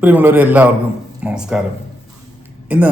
പ്രിയമുള്ളവരെ എല്ലാവർക്കും നമസ്കാരം. ഇന്ന്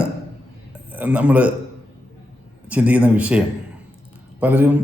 നമ്മൾ ചിന്തിക്കുന്ന വിഷയം പലരും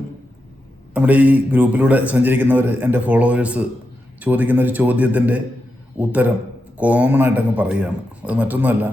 നമ്മുടെ ഈ ഗ്രൂപ്പിലൂടെ സഞ്ചരിക്കുന്നവർ എന്റെ ഫോളോവേഴ്സ് ചോദിക്കുന്ന ഒരു ചോദ്യത്തിന്റെ ഉത്തരം കോമൺ ആയിട്ടങ്ങ് പറയുകയാണ്. അത് മറ്റൊന്നുമല്ല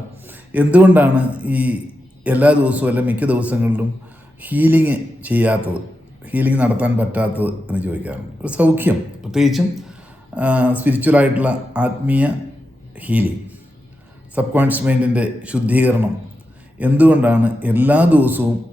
എന്തുകൊണ്ടാണ് ഈ എല്ലാ ദിവസവും അല്ല മിക്ക ദിവസങ്ങളിലും ഹീലിംഗ് ചെയ്യാത്തത് ഹീലിംഗ് നടത്താൻ പറ്റാത്തത് എന്ന് ചോദിക്കാറുണ്ട്. ഒരു സൗഖ്യം പ്രത്യേകിച്ചും സ്പിരിച്വലായിട്ടുള്ള ആത്മീയ ഹീലിംഗ് സബ് കോൺഷ്യസ് മൈൻഡിന്റെ ശുദ്ധീകരണം. എന്തുകൊണ്ടാണ് എല്ലാ ദിവസവും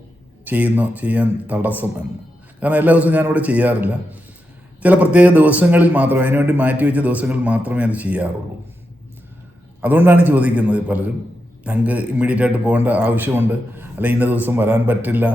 ചെയ്യുന്ന ചെയ്യാൻ തടസ്സം എന്ന്? കാരണം എല്ലാ ദിവസവും ഞാനിവിടെ ചെയ്യാറില്ല. ചില പ്രത്യേക ദിവസങ്ങളിൽ മാത്രമേ അതിനുവേണ്ടി മാറ്റിവെച്ച ദിവസങ്ങളിൽ മാത്രമേ അത് ചെയ്യാറുള്ളൂ. അതുകൊണ്ടാണ് ചോദിക്കുന്നത് പലരും ഞങ്ങൾക്ക് ഇമ്മീഡിയറ്റ് ആയിട്ട് പോകേണ്ട ആവശ്യമുണ്ട്. അല്ലെങ്കിൽ ഇന്ന ദിവസം വരാൻ പറ്റില്ല.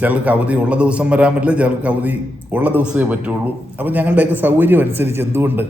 ചിലർക്ക് അവധി ഉള്ള ദിവസം വരാൻ പറ്റില്ല. ചിലർക്ക് അവധി ഉള്ള ദിവസമേ പറ്റുള്ളൂ. അപ്പോൾ ഞങ്ങളുടെയൊക്കെ സൗകര്യം അനുസരിച്ച് എന്തുകൊണ്ട്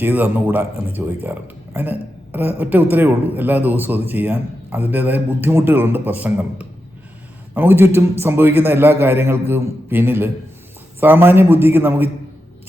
ചെയ്തു തന്നുകൂടാ എന്ന് ചോദിക്കാറുണ്ട്. അതിന് ഒറ്റ ഉത്തരവേ ഉള്ളൂ. എല്ലാ ദിവസവും അത് ചെയ്യാൻ അതിന്റേതായ ബുദ്ധിമുട്ടുകളുണ്ട് പ്രശ്നങ്ങളുണ്ട്. നമുക്ക് ചുറ്റും സംഭവിക്കുന്ന എല്ലാ കാര്യങ്ങൾക്കും പിന്നിൽ സാമാന്യ ബുദ്ധിക്ക് നമുക്ക്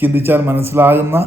ചിന്തിച്ചാൽ മനസ്സിലാകുന്ന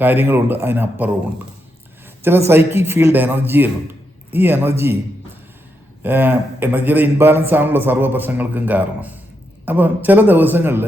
കാര്യങ്ങളുണ്ട് അതിനപ്പുറവുമുണ്ട്. ചില സൈക്കിക് ഫീൽഡ് എനർജികളുണ്ട്. ഈ എനർജി എനർജിയുടെ ഇൻബാലൻസ് ആണല്ലോ സർവ പ്രശ്നങ്ങൾക്കും കാരണം. അപ്പം ചില ദിവസങ്ങളിൽ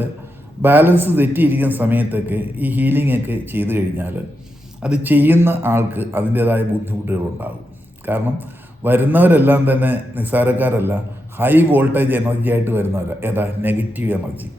ബാലൻസ് തെറ്റിയിരിക്കുന്ന സമയത്തൊക്കെ ഈ ഹീലിംഗ് ഒക്കെ ചെയ്തു കഴിഞ്ഞാൽ അത് ചെയ്യുന്ന ആൾക്ക് അതിന്റേതായ ബുദ്ധിമുട്ടുകളുണ്ടാകും. കാരണം വരുന്നവരെല്ലാം തന്നെ നിസ്സാരക്കാരല്ല ഹൈ വോൾട്ടേജ് എനർജി ആയിട്ട് വരുന്നവരാ. ഏതാ? നെഗറ്റീവ് എനർജി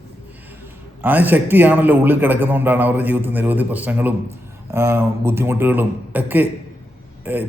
ആ ശക്തിയാണല്ലോ ഉള്ളിൽ കിടക്കുന്നതുകൊണ്ടാണ് അവരുടെ ജീവിതത്തിൽ നിരവധി പ്രശ്നങ്ങളും ബുദ്ധിമുട്ടുകളും ഒക്കെ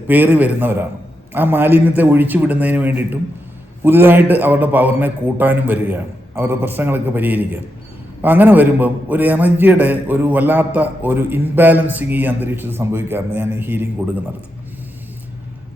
പേറി വരുന്നവരാണ്. ആ മാലിന്യത്തെ ഒഴിച്ചു വിടുന്നതിന് വേണ്ടിയിട്ടും പുതിയതായിട്ട് അവരുടെ പവറിനെ കൂട്ടാനും വരികയാണ്. അവരുടെ പ്രശ്നങ്ങളൊക്കെ പരിഹരിക്കാൻ. അങ്ങനെ വരുമ്പം ഒരു എനർജിയുടെ ഒരു വല്ലാത്ത ഒരു ഇൻബാലൻസിങ് ഈ അന്തരീക്ഷത്തിൽ സംഭവിക്കാറുണ്ട്. ഞാൻ ഹീലിംഗ് കൊടുക്കുന്നിടത്ത്.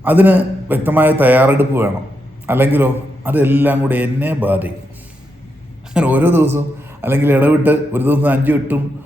അതിന് വ്യക്തമായ തയ്യാറെടുപ്പ് വേണം. അല്ലെങ്കിലോ അതെല്ലാം കൂടി എന്നെ ബാധിക്കും. അങ്ങനെ ഓരോ ദിവസവും അല്ലെങ്കിൽ ഇടവിട്ട് ഒരു ദിവസം അഞ്ചും എട്ടും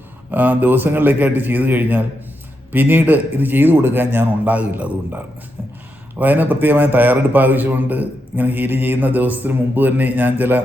ദിവസങ്ങളിലേക്കായിട്ട് ചെയ്തു കഴിഞ്ഞാൽ പിന്നീട് ഇത് ചെയ്തു കൊടുക്കാൻ ഞാൻ ഉണ്ടാകില്ല അതുകൊണ്ടാണ്. അപ്പോൾ അതിന് പ്രത്യേകമായ തയ്യാറെടുപ്പ് ആവശ്യമുണ്ട്. ഇങ്ങനെ ഹീൽ ചെയ്യുന്ന ദിവസത്തിന് മുമ്പ് തന്നെ ഞാൻ ചില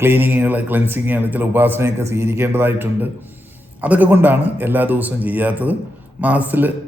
ക്ലീനിങ്ങുകൾ ക്ലെൻസിങ്ങുകൾ ചില ഉപാസനയൊക്കെ സ്വീകരിക്കേണ്ടതായിട്ടുണ്ട്. അതൊക്കെ കൊണ്ടാണ് എല്ലാ ദിവസവും ചെയ്യാത്തത്. മാസത്തിൽ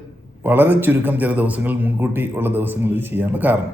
വളരെ ചുരുക്കം ചില ദിവസങ്ങളിൽ മുൻകൂട്ടി ഉള്ള ദിവസങ്ങളിൽ ചെയ്യാനുള്ള കാരണം.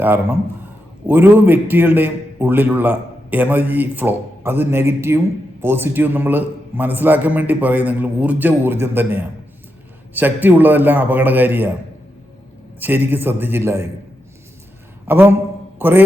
കാരണം ഓരോ വ്യക്തികളുടെയും ഉള്ളിലുള്ള എനർജി ഫ്ലോ അത് നെഗറ്റീവും പോസിറ്റീവും നമ്മൾ മനസ്സിലാക്കാൻ വേണ്ടി പറയുന്നെങ്കിലും ഊർജ ഊർജം തന്നെയാണ്. ശക്തിയുള്ളതെല്ലാം അപകടകാരിയാണ്. ശരിക്കും ശ്രദ്ധിച്ചില്ലായെങ്കിൽ അപ്പം കുറേ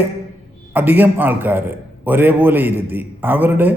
അധികം ആൾക്കാർ ഒരേപോലെ ഇരുത്തി അവരുടെ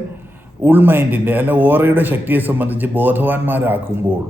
ഉൾമൈൻഡിന്റെ അല്ല ഓറയുടെ ശക്തിയെ സംബന്ധിച്ച് ബോധവാന്മാരാക്കുമ്പോൾ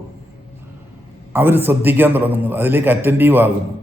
അവർ ശ്രദ്ധിക്കാൻ തുടങ്ങുന്നു അതിലേക്ക് അറ്റന്റീവ് ആകുന്നു.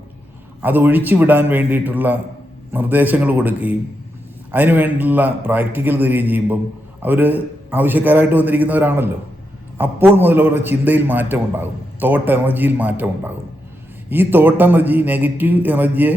അത് ഒഴിച്ചു വിടാൻ വേണ്ടിയിട്ടുള്ള നിർദ്ദേശങ്ങൾ കൊടുക്കുകയും അതിനു വേണ്ടിയുള്ള പ്രാക്ടിക്കൽ തരികയും ചെയ്യുമ്പം അവർ ആവശ്യക്കാരായിട്ട് വന്നിരിക്കുന്നവരാണല്ലോ. അപ്പോൾ മുതൽ അവരുടെ ചിന്തയിൽ മാറ്റമുണ്ടാകും തോട്ട് എനർജിയിൽ മാറ്റമുണ്ടാകും ഈ തോട്ട് എനർജി നെഗറ്റീവ് എനർജിയെ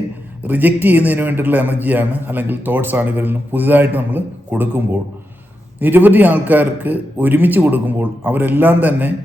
റിജക്റ്റ് ചെയ്യുന്നതിന് വേണ്ടിയിട്ടുള്ള എനർജിയാണ് അല്ലെങ്കിൽ തോട്ട്സ് ആണ് ഇവരിൽ പുതിയതായിട്ട് നമ്മൾ കൊടുക്കുമ്പോൾ. നിരവധി ആൾക്കാർക്ക് ഒരുമിച്ച് കൊടുക്കുമ്പോൾ അവരെല്ലാം തന്നെ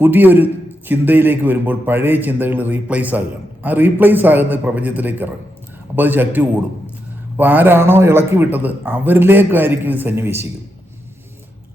പുതിയൊരു ചിന്തയിലേക്ക് വരുമ്പോൾ പഴയ ചിന്തകൾ റീപ്ലേസ് ആകുകയാണ്. ആ റീപ്ലേസ് ആകുന്ന പ്രപഞ്ചത്തിലേക്ക് ഇറങ്ങും. അപ്പോൾ അത് ശക്തി കൂടും. അപ്പോൾ ആരാണോ ഇളക്കി വിട്ടത് അവരിലേക്കായിരിക്കും ഇത് സന്നിവേശിക്കും.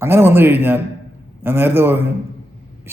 അങ്ങനെ വന്നു കഴിഞ്ഞാൽ ഞാൻ നേരത്തെ പറഞ്ഞു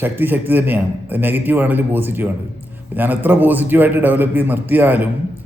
ശക്തി ശക്തി തന്നെയാണ്. നെഗറ്റീവ് ആണെങ്കിലും പോസിറ്റീവ് ആണെങ്കിലും ഞാൻ എത്ര പോസിറ്റീവായിട്ട് ഡെവലപ്പ് ചെയ്ത് നിർത്തിയാലും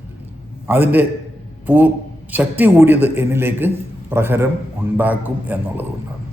അതിന്റെ പൂ ശക്തി കൂടിയത് എന്നിലേക്ക് പ്രഹരം ഉണ്ടാക്കും എന്നുള്ളത് കൊണ്ടാണ്.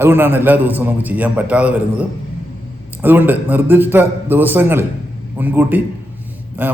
അതുകൊണ്ടാണ് എല്ലാ ദിവസവും നമുക്ക് ചെയ്യാൻ പറ്റാതെ വരുന്നത്. അതുകൊണ്ട് നിർദ്ദിഷ്ട ദിവസങ്ങളിൽ മുൻകൂട്ടി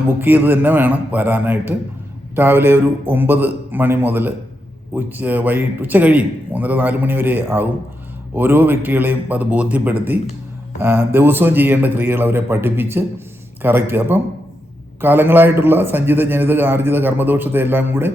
ബുക്ക് ചെയ്ത് തന്നെ വേണം വരാനായിട്ട്. രാവിലെ ഒരു ഒമ്പത് മണി മുതൽ ഉച്ച വൈകിട്ട് ഉച്ച കഴിയും. മൂന്നര നാല് മണി വരെ ആവും. ഓരോ വ്യക്തികളെയും അത് ബോധ്യപ്പെടുത്തി ദിവസവും ചെയ്യേണ്ട ക്രിയകൾ അവരെ പഠിപ്പിച്ച് കറക്റ്റ് അപ്പം കാലങ്ങളായിട്ടുള്ള സഞ്ചിത ജനിത ആർജിത കർമ്മദോഷത്തെ എല്ലാം കൂടെ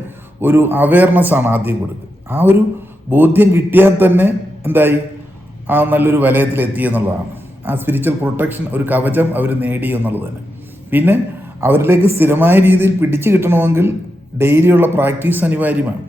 ഒരു അവയർനെസ് ആണ് ആദ്യം കൊടുക്കുക. ആ ഒരു ബോധ്യം കിട്ടിയാൽ തന്നെ എന്തായി? ആ നല്ലൊരു വലയത്തിൽ എത്തി എന്നുള്ളതാണ്. ആ സ്പിരിച്വൽ പ്രൊട്ടക്ഷൻ ഒരു കവചം അവർ നേടി എന്നുള്ളത് തന്നെ. പിന്നെ അവരിലേക്ക് സ്ഥിരമായ രീതിയിൽ പിടിച്ചു കിട്ടണമെങ്കിൽ ഡെയിലിയുള്ള പ്രാക്ടീസ് അനിവാര്യമാണ്.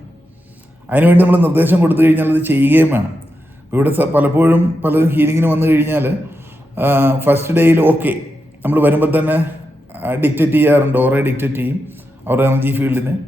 അതിനുവേണ്ടി നമ്മൾ നിർദ്ദേശം കൊടുത്തു കഴിഞ്ഞാൽ അത് ചെയ്യുകയും വേണം. ഇവിടെ പലപ്പോഴും പലരും ഹീലിങ്ങിന് വന്നു കഴിഞ്ഞാൽ ഫസ്റ്റ് ഡേയിൽ ഓക്കെ നമ്മൾ വരുമ്പോൾ തന്നെ ഡിക്റ്റേറ്റ് ചെയ്യാറുണ്ട് ഓറെ ഡിക്റ്റേറ്റ് ചെയ്യും. അവരുടെ എനർജി ഫീൽഡിന്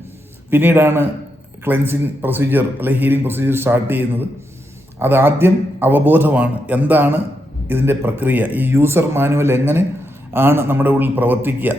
പിന്നീടാണ് ക്ലെൻസിങ് പ്രൊസീജിയർ അല്ലെങ്കിൽ ഹീലിംഗ് പ്രൊസീജിയർ സ്റ്റാർട്ട് ചെയ്യുന്നത്. അത് ആദ്യം അവബോധമാണ്. എന്താണ് ഇതിന്റെ പ്രക്രിയ? ഈ യൂസർ മാനുവൽ എങ്ങനെ ആണ് നമ്മുടെ ഉള്ളിൽ പ്രവർത്തിക്കുക?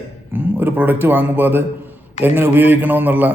ഒരു പ്രൊഡക്റ്റ് വാങ്ങുമ്പോൾ അത് എങ്ങനെ ഉപയോഗിക്കണമെന്നുള്ള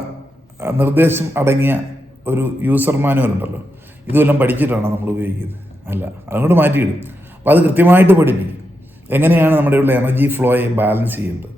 നിർദ്ദേശം അടങ്ങിയ ഒരു യൂസർ മാനുവൽ ഉണ്ടല്ലോ. ഇതുമെല്ലാം പഠിച്ചിട്ടാണ് നമ്മൾ ഉപയോഗിക്കുന്നത്. അല്ല അതുകൊണ്ട് മാറ്റിയിടും. അപ്പോൾ അത് കൃത്യമായിട്ട് പഠിപ്പിക്കും. എങ്ങനെയാണ് നമ്മുടെ ഉള്ള എനർജി ഫ്ലോയെ ബാലൻസ് ചെയ്യുന്നത്?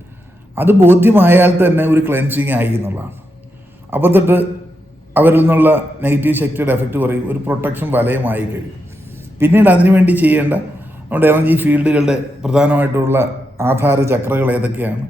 അത് ബോധ്യമായാൽ തന്നെ ഒരു ക്ലെൻസിങ് ആയി എന്നുള്ളതാണ്. അപ്പോൾ തൊട്ട് അവരിൽ നിന്നുള്ള നെഗറ്റീവ് ശക്തിയുടെ എഫക്റ്റ് കുറയും ഒരു പ്രൊട്ടക്ഷൻ വലയമായി കഴിയും. പിന്നീട് അതിനുവേണ്ടി ചെയ്യേണ്ട നമ്മുടെ എനർജി ഫീൽഡുകളുടെ പ്രധാനമായിട്ടുള്ള ആധാര ചക്രകൾ ഏതൊക്കെയാണ്?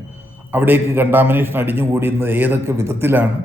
അവിടേക്ക് കണ്ടാമിനേഷൻ അടിഞ്ഞുകൂടിയുന്നത് ഏതൊക്കെ വിധത്തിലാണ്?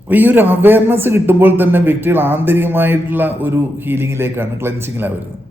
അപ്പോൾ ഈ ഒരു അവയർനെസ് കിട്ടുമ്പോൾ തന്നെ വ്യക്തികൾ ആന്തരികമായിട്ടുള്ള ഒരു ഹീലിങ്ങിലേക്കാണ് ക്ലെൻസിങ്ങിലാണ് വരുന്നത്.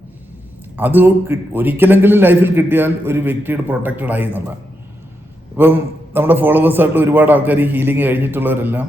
അത് ഒരിക്കലെങ്കിലും ലൈഫിൽ കിട്ടിയാൽ ഒരു വ്യക്തിയുടെ പ്രൊട്ടക്റ്റഡ് ആയി എന്നുള്ളതാണ് ഇപ്പം നമ്മുടെ ഫോളോവേഴ്സായിട്ട് ഒരുപാട് ആൾക്കാർ ഈ ഹീലിംഗ് കഴിഞ്ഞിട്ടുള്ളവരെല്ലാം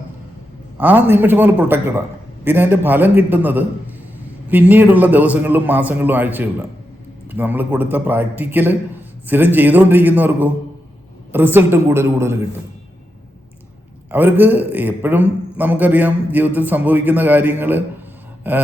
ആ നിമിഷം മുതൽ പ്രൊട്ടക്റ്റഡാണ് പിന്നെ അതിന്റെ ഫലം കിട്ടുന്നത് പിന്നീടുള്ള ദിവസങ്ങളിലും മാസങ്ങളിലും ആഴ്ചകളിലാണ് പിന്നെ നമ്മൾ കൊടുത്ത പ്രാക്ടിക്കൽ സ്ഥിരം ചെയ്തുകൊണ്ടിരിക്കുന്നവർക്കോ റിസൾട്ട് കൂടുതൽ കൂടുതൽ കിട്ടും. അവർക്ക് എപ്പോഴും നമുക്കറിയാം ജീവിതത്തിൽ സംഭവിക്കുന്ന കാര്യങ്ങൾ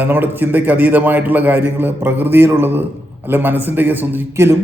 നമ്മുടെ ചിന്തയ്ക്ക് അതീതമായിട്ടുള്ള കാര്യങ്ങൾ പ്രകൃതിയിലുള്ളത് അല്ല മനസ്സിന്റെ കേസ് ഒരിക്കലും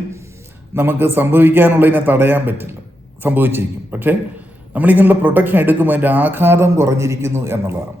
നമുക്ക് സംഭവിക്കാനുള്ളതിനെ തടയാൻ പറ്റില്ല. സംഭവിച്ചിരിക്കും. പക്ഷേ നമ്മളിങ്ങനെയുള്ള പ്രൊട്ടക്ഷൻ എടുക്കുമ്പോൾ അതിന്റെ ആഘാതം കുറഞ്ഞിരിക്കുന്നു എന്നുള്ളതാണ്.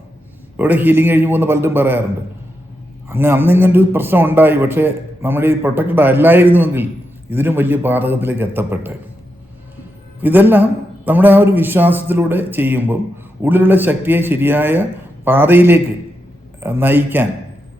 ഇവിടെ ഹീലിംഗ് കഴിഞ്ഞ് പോകുന്ന പലരും പറയാറുണ്ട്. അങ്ങ് അന്ന് ഇങ്ങനെ ഒരു പ്രശ്നം ഉണ്ടായി പക്ഷേ നമ്മുടെ ഈ പ്രൊട്ടക്റ്റഡ് അല്ലായിരുന്നുവെങ്കിൽ ഇതിലും വലിയ പാതകത്തിലേക്ക് എത്തപ്പെട്ടേ. ഇതെല്ലാം നമ്മുടെ ആ ഒരു വിശ്വാസത്തിലൂടെ ചെയ്യുമ്പോൾ ഉള്ളിലുള്ള ശക്തിയെ ശരിയായ പാതയിലേക്ക് നയിക്കാൻ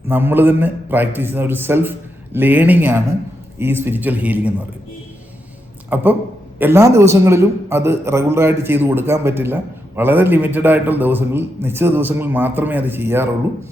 നമ്മൾ തന്നെ പ്രാക്ടീസ് ചെയ്യുന്ന ഒരു സെൽഫ് ലേണിംഗ് ആണ് ഈ സ്പിരിച്വൽ ഹീലിംഗ് എന്ന് പറയുന്നത്. അപ്പം എല്ലാ ദിവസങ്ങളിലും അത് റെഗുലറായിട്ട് ചെയ്തു കൊടുക്കാൻ പറ്റില്ല. വളരെ ലിമിറ്റഡ് ആയിട്ടുള്ള ദിവസങ്ങളിൽ നിശ്ചിത ദിവസങ്ങളിൽ മാത്രമേ അത് ചെയ്യാറുള്ളൂ.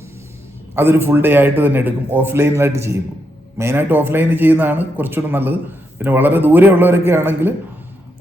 അതൊരു ഫുൾ ഡേ ആയിട്ട് തന്നെ എടുക്കും. ഓഫ്ലൈനിലായിട്ട് ചെയ്യുമ്പോൾ. മെയിനായിട്ട് ഓഫ്ലൈനിൽ ചെയ്യുന്നതാണ് കുറച്ചുകൂടെ നല്ലത്. പിന്നെ വളരെ ദൂരെ ഉള്ളവരൊക്കെ ആണെങ്കിൽ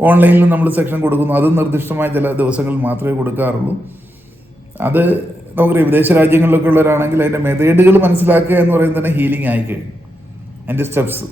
ഓൺലൈനിൽ നമ്മൾ സെക്ഷൻ കൊടുക്കുന്നു. അത് നിർദ്ദിഷ്ടമായ ചില ദിവസങ്ങളിൽ മാത്രമേ കൊടുക്കാറുള്ളൂ. അത് നമുക്കറിയാം വിദേശ രാജ്യങ്ങളിലൊക്കെ ഉള്ളവരാണെങ്കിൽ അതിന്റെ മെതേഡുകൾ മനസ്സിലാക്കുക എന്ന് പറയുന്നത് തന്നെ ഹീലിംഗ് ആയി കഴിഞ്ഞു അതിന്റെ സ്റ്റെപ്സ്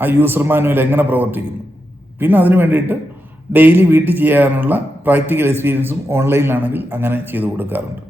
ആ യൂസർ മാനുവൽ എങ്ങനെ പ്രവർത്തിക്കുന്നു? പിന്നെ അതിന് വേണ്ടിയിട്ട് ഡെയിലി വീട്ടിൽ ചെയ്യാനുള്ള പ്രാക്ടിക്കൽ എക്സ്പീരിയൻസും ഓൺലൈനിലാണെങ്കിൽ അങ്ങനെ ചെയ്തു കൊടുക്കാറുണ്ട്.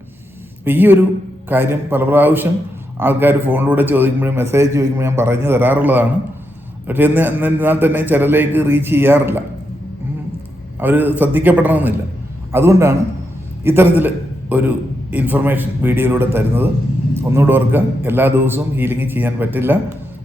അപ്പോൾ ഈ ഒരു കാര്യം പല പ്രാവശ്യം ആൾക്കാർ ഫോണിലൂടെ ചോദിക്കുമ്പോഴും മെസ്സേജ് ചോദിക്കുമ്പോൾ ഞാൻ പറഞ്ഞു തരാറുള്ളതാണ്. പക്ഷേ എന്ന് എന്നാൽ തന്നെ ചിലരിലേക്ക് റീച്ച് ചെയ്യാറില്ല. അവർ ശ്രദ്ധിക്കപ്പെടണമെന്നില്ല. അതുകൊണ്ടാണ് ഇത്തരത്തിൽ ഒരു ഇൻഫർമേഷൻ വീഡിയോയിലൂടെ തരുന്നത്. ഒന്നുകൂടെ ഓർക്കുക എല്ലാ ദിവസവും ഹീലിംഗ് ചെയ്യാൻ പറ്റില്ല.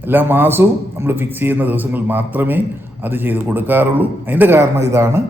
എല്ലാ മാസവും നമ്മൾ ഫിക്സ് ചെയ്യുന്ന ദിവസങ്ങൾ മാത്രമേ അത് ചെയ്ത് കൊടുക്കാറുള്ളൂ. അതിന്റെ കാരണം ഇതാണ്.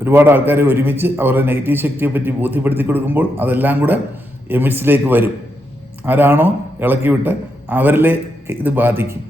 ഒരുപാട് ആൾക്കാരെ ഒരുമിച്ച് അവരുടെ നെഗറ്റീവ് ശക്തിയെ പറ്റി ബോധ്യപ്പെടുത്തി കൊടുക്കുമ്പോൾ അതെല്ലാം കൂടെ എമിറ്റ്സിലേക്ക് വരും. ആരാണോ ഇളക്കി വിട്ട് അവരിലെ ഇത് ബാധിക്കും.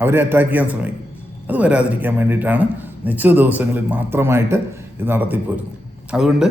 അവരെ അറ്റാക്ക് ചെയ്യാൻ ശ്രമിക്കും. അത് വരാതിരിക്കാൻ വേണ്ടിയിട്ടാണ് നിശ്ചിത ദിവസങ്ങളിൽ മാത്രമായിട്ട് ഇത് നടത്തിപ്പോരുന്നത്. അതുകൊണ്ട്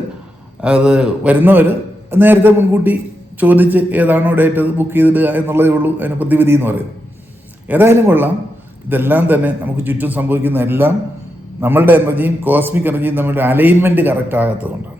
അത് വരുന്നവർ നേരത്തെ മുൻകൂട്ടി ചോദിച്ച് ഏതാണോ ഡേറ്റ് അത് ബുക്ക് ചെയ്തിടുക എന്നുള്ളതേ ഉള്ളൂ. അതിന് പ്രതിവിധി എന്ന് പറയുന്നത്. ഏതായാലും കൊള്ളാം. ഇതെല്ലാം തന്നെ നമുക്ക് ചുറ്റും സംഭവിക്കുന്ന എല്ലാം നമ്മളുടെ എനർജിയും കോസ്മിക് എനർജിയും തമ്മിലുള്ള അലൈൻമെന്റ് കറക്റ്റ് ആകാത്തതുകൊണ്ടാണ്.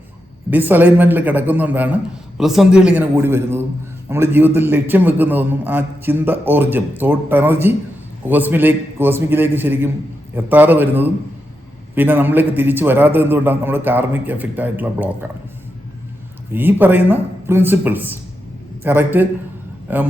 ഡിസലൈൻമെന്റിൽ കിടക്കുന്നതുകൊണ്ടാണ് പ്രതിസന്ധികൾ ഇങ്ങനെ കൂടി വരുന്നതും നമ്മൾ ജീവിതത്തിൽ ലക്ഷ്യം വെക്കുന്നതൊന്നും ആ ചിന്ത ഊർജം തോട്ട് എനർജി കോസ്മിലേക്ക് കോസ്മിക്കിലേക്ക് ശരിക്കും എത്താതെ വരുന്നതും പിന്നെ നമ്മളിലേക്ക് തിരിച്ചു വരാത്തത് എന്തുകൊണ്ടാണ്? നമ്മുടെ കാർമിക് എഫക്റ്റ് ആയിട്ടുള്ള ബ്ലോക്കാണ് ഈ പറയുന്ന പ്രിൻസിപ്പിൾസ് കറക്റ്റ്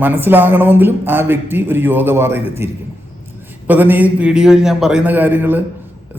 മനസ്സിലാകണമെങ്കിലും ആ വ്യക്തി ഒരു യോഗപാതയിലെത്തിയിരിക്കണം ഇപ്പോൾ ഇപ്പം തന്നെ ഈ വീഡിയോയിൽ ഞാൻ പറയുന്ന കാര്യങ്ങൾ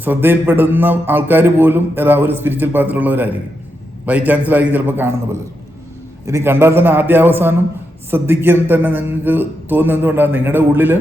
ശ്രദ്ധയിൽപ്പെടുന്ന ആൾക്കാർ പോലും ഏതാ ഒരു സ്പിരിച്വൽ പാത്തിലുള്ളവരായിരിക്കും ബൈ ചാൻസിലായിരിക്കും ചിലപ്പോൾ കാണുന്ന പലരും. ഇനി കണ്ടാൽ തന്നെ ആദ്യ അവസാനം ശ്രദ്ധിക്കാൻ തന്നെ നിങ്ങൾക്ക് തോന്നുന്നത് എന്തുകൊണ്ടാണ്? നിങ്ങളുടെ ഉള്ളിൽ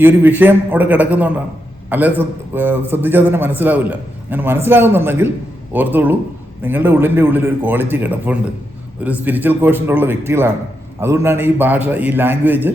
ഈ ഒരു വിഷയം അവിടെ കിടക്കുന്നതുകൊണ്ടാണ് അല്ലാതെ ശ്രദ്ധിച്ചാൽ തന്നെ മനസ്സിലാവില്ല. അങ്ങനെ മനസ്സിലാകുന്നുണ്ടെങ്കിൽ ഓർത്തോളൂ നിങ്ങളുടെ ഉള്ളിന്റെ ഉള്ളിൽ ഒരു ക്വാളിറ്റി കിടപ്പുണ്ട്. ഒരു സ്പിരിച്വൽ കോഷന്റെ ഉള്ള വ്യക്തികളാണ്. അതുകൊണ്ടാണ് ഈ ഭാഷ ഈ ലാംഗ്വേജ്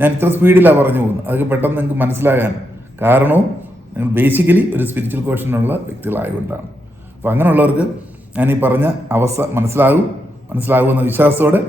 ഞാൻ ഇത്ര സ്പീഡിലാണ് പറഞ്ഞു പോകുന്നത്. അതൊക്കെ പെട്ടെന്ന് നിങ്ങൾക്ക് മനസ്സിലാകാൻ കാരണവും നിങ്ങൾ ബേസിക്കലി ഒരു സ്പിരിച്വൽ ക്വസ്റ്റനുള്ള വ്യക്തികളായതുകൊണ്ടാണ്. അപ്പോൾ അങ്ങനെയുള്ളവർക്ക് ഞാൻ ഈ പറഞ്ഞ അവസ്ഥ മനസ്സിലാകും മനസ്സിലാകുമെന്ന വിശ്വാസത്തോടെ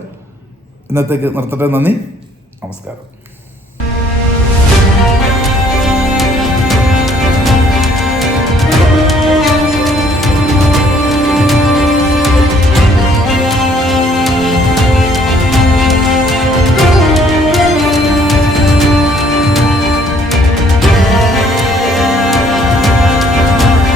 ഇന്നത്തേക്ക് നിർത്തട്ടെ. നന്ദി. നമസ്കാരം.